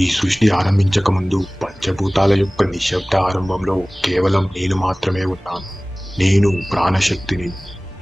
ఈ సృష్టి ఆరంభించక ముందు పంచభూతాల యొక్క నిశ్శబ్ద ఆరంభంలో కేవలం నేను మాత్రమే ఉన్నాను. నేను ప్రాణశక్తిని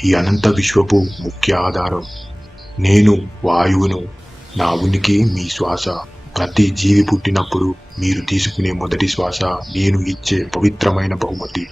ఈ అనంత విశ్వపు ముఖ్య ఆధారం. నేను వాయువును నా ఉనికి మీ శ్వాస. ప్రతి జీవి పుట్టినప్పుడు మీరు తీసుకునే మొదటి శ్వాస నేను ఇచ్చే పవిత్రమైన బహుమతి.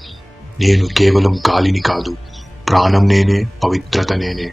నేను కేవలం గాలిని కాదు ప్రాణం నేనే పవిత్రత నేనే.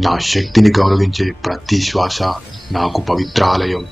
నా శక్తిని గౌరవించే ప్రతి శ్వాస నాకు పవిత్ర ఆలయం.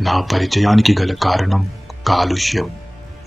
నా పరిచయానికి గల కారణం కాలుష్యం.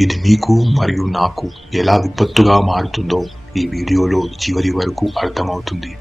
ఇది మీకు మరియు నాకు ఎలా విపత్తుగా మారుతుందో ఈ వీడియోలో చివరి వరకు అర్థమవుతుంది.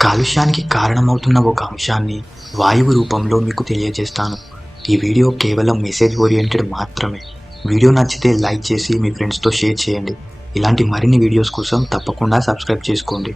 కాలుష్యానికి కారణమవుతున్న ఒక అంశాన్ని వాయువు రూపంలో మీకు తెలియజేస్తాను. ఈ వీడియో కేవలం మెసేజ్ ఓరియంటెడ్ మాత్రమే. వీడియో నచ్చితే లైక్ చేసి మీ ఫ్రెండ్స్తో షేర్ చేయండి. ఇలాంటి మరిన్ని వీడియోస్ కోసం తప్పకుండా సబ్స్క్రైబ్ చేసుకోండి.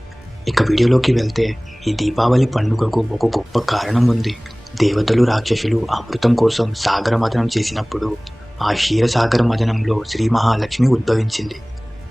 ఇక వీడియోలోకి వెళ్తే ఈ దీపావళి పండుగకు ఒక గొప్ప కారణం ఉంది. దేవతలు రాక్షసులు అమృతం కోసం సాగర మదనం చేసినప్పుడు ఆ క్షీరసాగర మదనంలో శ్రీ మహాలక్ష్మి ఉద్భవించింది.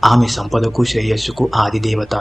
ఆమె సంపదకు శ్రేయస్సుకు ఆది దేవత.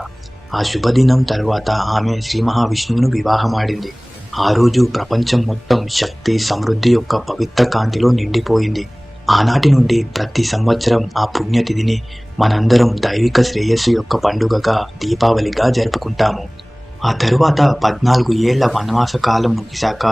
ఆ శుభదినం తర్వాత ఆమె శ్రీ మహావిష్ణువును వివాహమాడింది. ఆ రోజు ప్రపంచం మొత్తం శక్తి సమృద్ధి యొక్క పవిత్ర కాంతిలో నిండిపోయింది. ఆనాటి నుండి ప్రతి సంవత్సరం ఆ పుణ్యతిథిని మనందరం దైవిక శ్రేయస్సు యొక్క పండుగగా దీపావళిగా జరుపుకుంటాము. ఆ తరువాత పద్నాలుగు ఏళ్ళ వనవాస కాలం ముగిశాక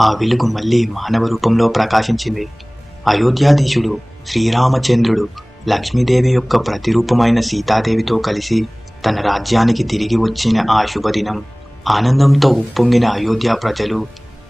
ఆ వెలుగు మళ్ళీ మానవ రూపంలో ప్రకాశించింది. అయోధ్యాధీశుడు శ్రీరామచంద్రుడు లక్ష్మీదేవి యొక్క ప్రతిరూపమైన సీతాదేవితో కలిసి తన రాజ్యానికి తిరిగి వచ్చిన ఆ శుభదినం ఆనందంతో ఉప్పొంగిన అయోధ్య ప్రజలు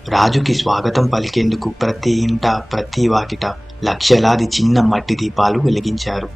రాజుకి స్వాగతం పలికేందుకు ప్రతి ఇంట ప్రతి వాకిట లక్షలాది చిన్న మట్టి దీపాలు వెలిగించారు.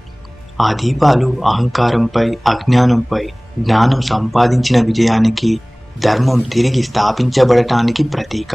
ఆ దీపాలు అహంకారంపై అజ్ఞానంపై జ్ఞానం సంపాదించిన విజయానికి ధర్మం తిరిగి స్థాపించబడటానికి ప్రతీక.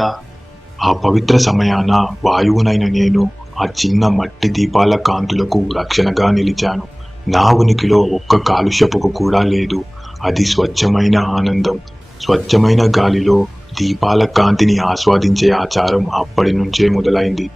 ఆ పవిత్ర సమయాన వాయువునైన నేను ఆ చిన్న మట్టి దీపాల కాంతులకు రక్షణగా నిలిచాను. నా ఉనికిలో ఒక్క కాలుష్యపుకు కూడా లేదు. అది స్వచ్ఛమైన ఆనందం. స్వచ్ఛమైన గాలిలో దీపాల కాంతిని ఆస్వాదించే ఆచారం అప్పటి నుంచే మొదలైంది.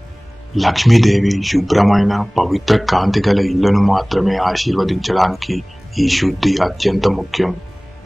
లక్ష్మీదేవి శుభ్రమైన పవిత్ర కాంతి గల ఇళ్ళను మాత్రమే ఆశీర్వదించడానికి ఈ శుద్ధి అత్యంత ముఖ్యం.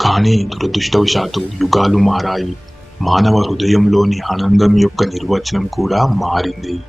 కానీ దురదృష్టవశాత్తు యుగాలు మారాయి. మానవ హృదయంలోని ఆనందం యొక్క నిర్వచనం కూడా మారింది.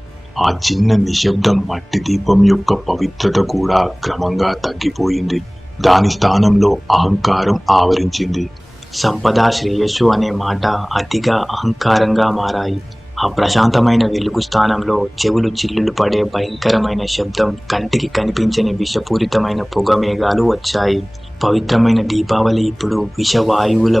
ఆ చిన్న నిశ్శబ్దం మట్టి దీపం యొక్క పవిత్రత కూడా క్రమంగా తగ్గిపోయింది. దాని స్థానంలో అహంకారం ఆవరించింది. సంపద శ్రేయస్సు అనే మాట అతిగా అహంకారంగా మారాయి. ఆ ప్రశాంతమైన వెలుగు స్థానంలో చెవులు చిల్లులు పడే భయంకరమైన శబ్దం కంటికి కనిపించని విషపూరితమైన పొగ మేఘాలు వచ్చాయి. పవిత్రమైన దీపావళి ఇప్పుడు విషవాయువుల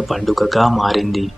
పండుగగా మారింది.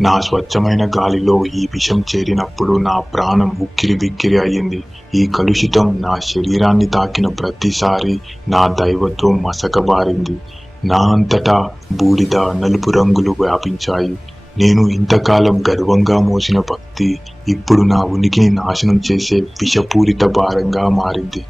నా స్వచ్ఛమైన గాలిలో ఈ విషం చేరినప్పుడు నా ప్రాణం ఉక్కిరి బిక్కిరి అయ్యింది. ఈ కలుషితం నా శరీరాన్ని తాకిన ప్రతిసారి నా దైవత్వం మసకబారింది. నా అంతటా బూడిద నలుపు రంగులు వ్యాపించాయి. నేను ఇంతకాలం గర్వంగా మోసిన భక్తి ఇప్పుడు నా ఉనికిని నాశనం చేసే విషపూరిత భారంగా మారింది.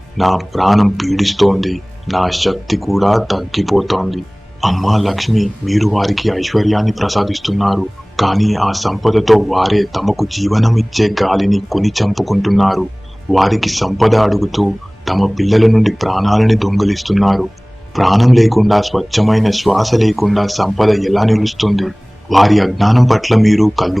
నా ప్రాణం పీడిస్తోంది. నా శక్తి కూడా తగ్గిపోతోంది. అమ్మా లక్ష్మి మీరు వారికి ఐశ్వర్యాన్ని ప్రసాదిస్తున్నారు. కానీ ఆ సంపదతో వారే తమకు జీవనం ఇచ్చే గాలిని కొని చంపుకుంటున్నారు. వారికి సంపద అడుగుతూ తమ పిల్లల నుండి ప్రాణాలని దొంగిలిస్తున్నారు. ప్రాణం లేకుండా స్వచ్ఛమైన శ్వాస లేకుండా సంపద ఎలా నిలుస్తుంది? వారి అజ్ఞానం పట్ల మీరు కళ్ళు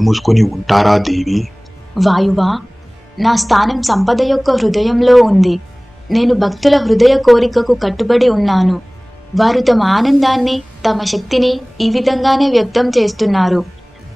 మూసుకొని ఉంటారా దేవి? వాయువా నా స్థానం సంపద యొక్క హృదయంలో ఉంది. నేను భక్తుల హృదయ కోరికకు కట్టుబడి ఉన్నాను. వారు తమ ఆనందాన్ని తమ శక్తిని ఈ విధంగానే వ్యక్తం చేస్తున్నారు.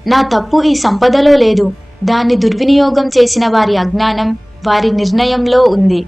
నా తప్పు ఈ సంపదలో లేదు. దాన్ని దుర్వినియోగం చేసిన వారి అజ్ఞానం వారి నిర్ణయంలో ఉంది.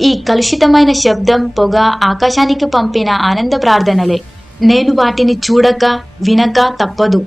ఈ కలుషితమైన శబ్దం పొగ ఆకాశానికి పంపిన ఆనంద ప్రార్థనలే. నేను వాటిని చూడక వినక తప్పదు.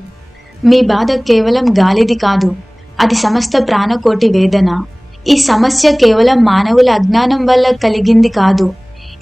మీ బాధ కేవలం గాలిది కాదు అది సమస్త ప్రాణకోటి వేదన. ఈ సమస్య కేవలం మానవుల అజ్ఞానం వల్ల కలిగింది కాదు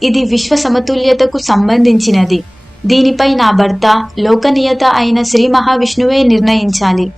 ఇది విశ్వ సమతుల్యతకు సంబంధించినది. దీనిపై నా భర్త లోకనియత అయిన శ్రీ మహావిష్ణువే నిర్ణయించాలి.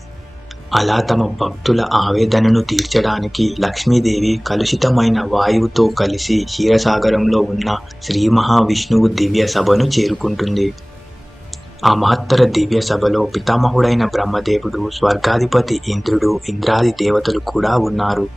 అలా తమ భక్తుల ఆవేదనను తీర్చడానికి లక్ష్మీదేవి కలుషితమైన వాయువుతో కలిసి క్షీరసాగరంలో ఉన్న శ్రీ మహావిష్ణువు దివ్య సభను చేరుకుంటుంది. ఆ మహత్తర దివ్య సభలో పితామహుడైన బ్రహ్మదేవుడు స్వర్గాధిపతి ఇంద్రుడు ఇంద్రాది దేవతలు కూడా ఉన్నారు.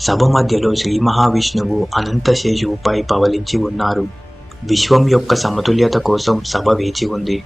సభ మధ్యలో శ్రీ మహావిష్ణువు అనంత శేషువుపై పవలించి ఉన్నారు. విశ్వం యొక్క సమతుల్యత కోసం సభ వేచి ఉంది.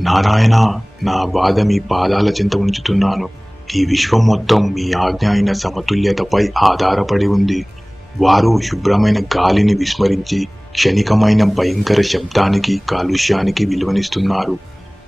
నారాయణ నా బాధ మీ పాదాల చింత ఉంచుతున్నాను. ఈ విశ్వం మొత్తం మీ ఆజ్ఞ అయిన సమతుల్యతపై ఆధారపడి ఉంది. వారు శుభ్రమైన గాలిని విస్మరించి క్షణికమైన భయంకర శబ్దానికి కాలుష్యానికి విలువనిస్తున్నారు.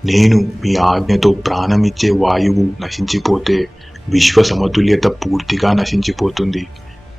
నేను మీ ఆజ్ఞతో ప్రాణమిచ్చే వాయువు నశించిపోతే విశ్వ సమతుల్యత పూర్తిగా నశించిపోతుంది.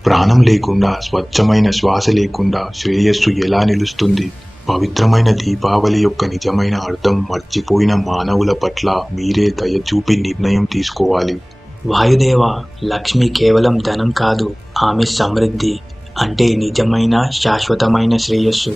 ప్రాణం లేకుండా స్వచ్ఛమైన శ్వాస లేకుండా శ్రేయస్సు ఎలా నిలుస్తుంది? పవిత్రమైన దీపావళి యొక్క నిజమైన అర్థం మర్చిపోయిన మానవుల పట్ల మీరే దయ చూపి నిర్ణయం తీసుకోవాలి. వాయుదేవ లక్ష్మి కేవలం ధనం కాదు ఆమె సమృద్ధి అంటే నిజమైన శాశ్వతమైన శ్రేయస్సు.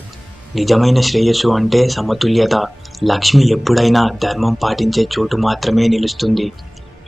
నిజమైన శ్రేయస్సు అంటే సమతుల్యత. లక్ష్మి ఎప్పుడైనా ధర్మం పాటించే చోటు మాత్రమే నిలుస్తుంది.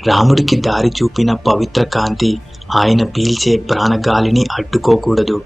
రాముడికి దారి చూపిన పవిత్ర కాంతి ఆయన పీల్చే ప్రాణగాలిని అడ్డుకోకూడదు.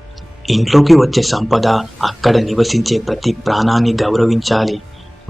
ఇంట్లోకి వచ్చే సంపద అక్కడ నివసించే ప్రతి ప్రాణాన్ని గౌరవించాలి.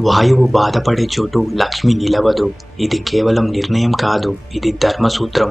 వాయువు బాధపడే చోటు లక్ష్మి నిలవదు. ఇది కేవలం నిర్ణయం కాదు ఇది ధర్మసూత్రం.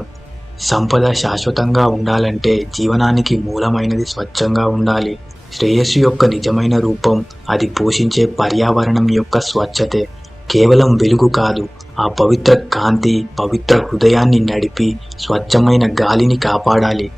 సంపద శాశ్వతంగా ఉండాలంటే జీవనానికి మూలమైనది స్వచ్ఛంగా ఉండాలి. శ్రేయస్సు యొక్క నిజమైన రూపం అది పోషించే పర్యావరణం యొక్క స్వచ్ఛతే. కేవలం వెలుగు కాదు ఆ పవిత్ర కాంతి పవిత్ర హృదయాన్ని నడిపి స్వచ్ఛమైన గాలిని కాపాడాలి.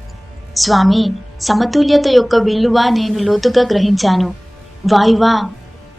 స్వామి సమతుల్యత యొక్క విలువ నేను లోతుగా గ్రహించాను. వాయువా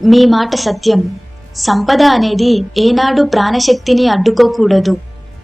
మీ మాట సత్యం. సంపద అనేది ఏనాడు ప్రాణశక్తిని అడ్డుకోకూడదు.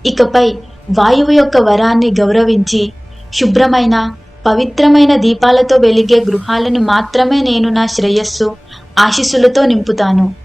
ఇకపై వాయువు యొక్క వరాన్ని గౌరవించి శుభ్రమైన పవిత్రమైన దీపాలతో వెలిగే గృహాలను మాత్రమే నేను నా శ్రేయస్సు ఆశీస్సులతో నింపుతాను.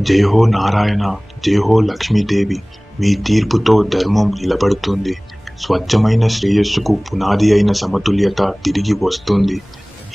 జయహో నారాయణ జయహో లక్ష్మీదేవి మీ తీర్పుతో ధర్మం నిలబడుతుంది. స్వచ్ఛమైన శ్రేయస్సుకు పునాది అయిన సమతుల్యత తిరిగి వస్తుంది.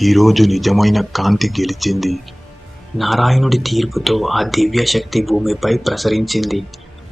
ఈరోజు నిజమైన కాంతి గెలిచింది. నారాయణుడి తీర్పుతో ఆ దివ్య శక్తి భూమిపై ప్రసరించింది.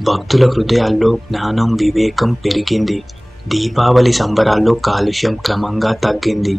భక్తుల హృదయాల్లో జ్ఞానం వివేకం పెరిగింది. దీపావళి సంబరాల్లో కాలుష్యం క్రమంగా తగ్గింది.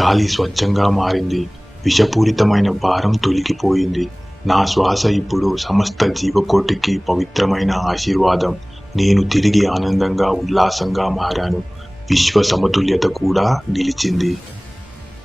గాలి స్వచ్ఛంగా మారింది. విషపూరితమైన భారం తొలగిపోయింది. నా శ్వాస ఇప్పుడు సమస్త జీవకోటికి పవిత్రమైన ఆశీర్వాదం. నేను తిరిగి ఆనందంగా ఉల్లాసంగా మారాను. విశ్వ సమతుల్యత కూడా నిలిచింది.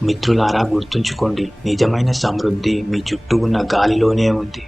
మిత్రులారా గుర్తుంచుకోండి నిజమైన సమృద్ధి మీ చుట్టూ ఉన్న గాలిలోనే ఉంది.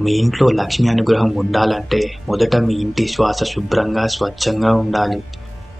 మీ ఇంట్లో లక్ష్మి అనుగ్రహం ఉండాలంటే మొదట మీ ఇంటి శ్వాస శుభ్రంగా స్వచ్ఛంగా ఉండాలి.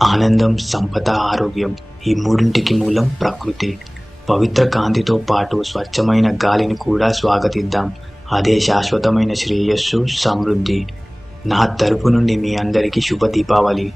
ఆనందం సంపద ఆరోగ్యం ఈ మూడింటికి మూలం ప్రకృతి. పవిత్ర కాంతితో పాటు స్వచ్ఛమైన గాలిని కూడా స్వాగతిద్దాం. అదే శాశ్వతమైన శ్రేయస్సు సమృద్ధి. నా తరపు నుండి మీ అందరికీ శుభ దీపావళి.